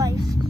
life.